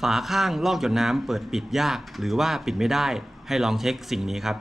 ฝาข้างลอกหยดน้ำเปิดปิดยาก หรือว่าปิดไม่ได้ให้ลองเช็คสิ่งนี้ครับ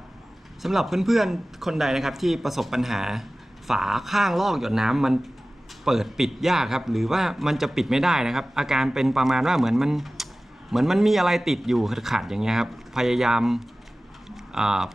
สำหรับเพื่อนๆคนใดนะครับที่ประสบปัญหา ฝาข้างลอกหยดน้ำมันเปิดปิดยากครับ หรือว่ามันจะปิดไม่ได้นะครับ อาการเป็นประมาณว่าเหมือนมันเหมือนมันมีอะไรติดอยู่ขัดๆอย่างเงี้ยครับพยายาม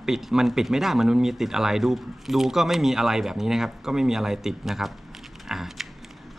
ปิดมันปิดไม่ได้มือนมันมีติดอะไรดูดูก็ไม่มีอะไรแบบนี้นะครับ ก็ไม่มีอะไรติดนะครับ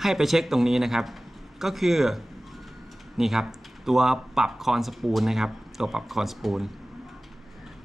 ให้ไปเช็คตรงนี้นะครับ ก็คือนี่ครับ ตัวปรับคอนสปูลนะครับตัวปรับคอนสปูล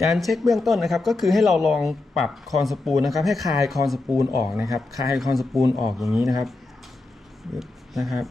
การเช็คเบื้องต้นนะครับก็คือให้เราลองปรับคอนสปูลนะครับให้คลายคอนสปูลออกนะครับคลายคอนสปูลออกอย่างนี้นะครับนะครับ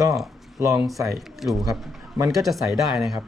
ก็ลองใส่ดูครับ มันก็จะใส่ได้นะครับ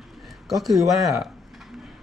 ก็คือว่า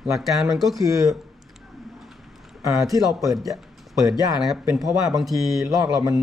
หลักการมันก็คืออาที่เราเปิดเปิดยากนะครับ เป็นเพราะว่าบางทีลอกเรามัน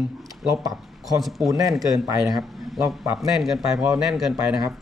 เราปรับ คอนสปูลแน่นเกินไปนะครับ เราปรับแน่นเกินไปพอแน่นเกินไปนะครับ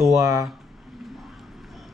ตัว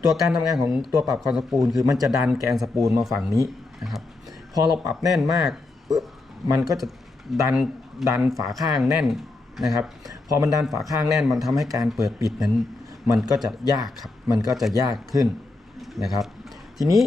ตัวการทำงานของตัวปรับคอนสปูลคือมันจะดันแกนสปูลมาฝั่งนี้นะครับ พอเราปรับแน่นมากปุ๊บมันก็จะดันดันฝาข้างแน่นนะครับ พอมันดันฝาข้างแน่นมันทำให้การเปิดปิดนั้น มันก็จะยากครับ มันก็จะยากขึ้นนะครับ ทีนี้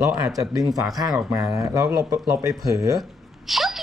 เราอาจจะดึงฝาข้างออกมาแล้วเราเราไปเผลอ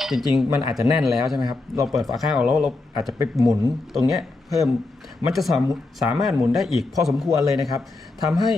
จริง ๆ มันอาจจะแน่นแล้วใช่ไหมครับเราเปิดฝาข้างออกแล้วเราอาจจะไปหมุนตรงเนี้ยเพิ่มมันจะสามสามารถหมุนได้อีกพอสมควรเลยนะครับทำให้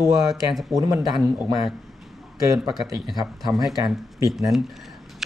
ตัวแกนสปูลนั้นมันดันออกมาเกินปกตินะครับทำให้การปิดนั้น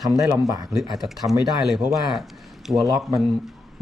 ทำได้ลำบากหรืออาจจะทำไม่ได้เลย เพราะว่าตัวล็อกมัน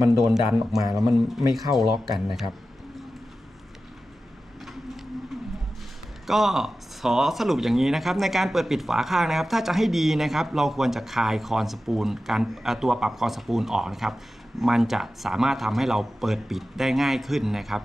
มันโดนดันออกมาแล้วมันไม่เข้าล็อกกันนะครับ ก็ขอสรุปอย่างนี้นะครับในการเปิดปิดฝาข้างนะครับ ถ้าจะให้ดีนะครับ เราควรจะคลายคอนสปูล การตัวปรับคอนสปูลออกนะครับ มันจะสามารถทำให้เราเปิดปิดได้ง่ายขึ้นนะครับ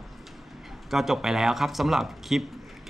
ก็จบไปแล้วครับสำหรับคลิป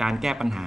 การแก้ปัญหา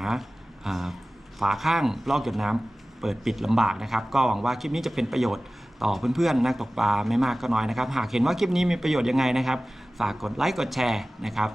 ฝาข้างลอกหยดน้ำเปิดปิดลำบากนะครับ ก็หวังว่าคลิปนี้จะเป็นประโยชน์ต่อเพื่อนๆนักตกปลาไม่มากก็น้อยนะครับ หากเห็นว่าคลิปนี้มีประโยชน์ยังไงนะครับ ฝากกดไลค์กดแชร์นะครับ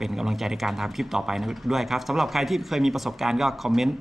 เป็นกำลังใจในการทำคลิปต่อไปด้วยครับสำหรับใครที่เคยมีประสบการณ์ก็คอมเมนต์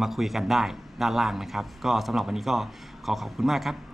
มาคุยกันได้ด้านล่างนะครับ ก็สำหรับวันนี้ก็ขอขอบคุณมากครับ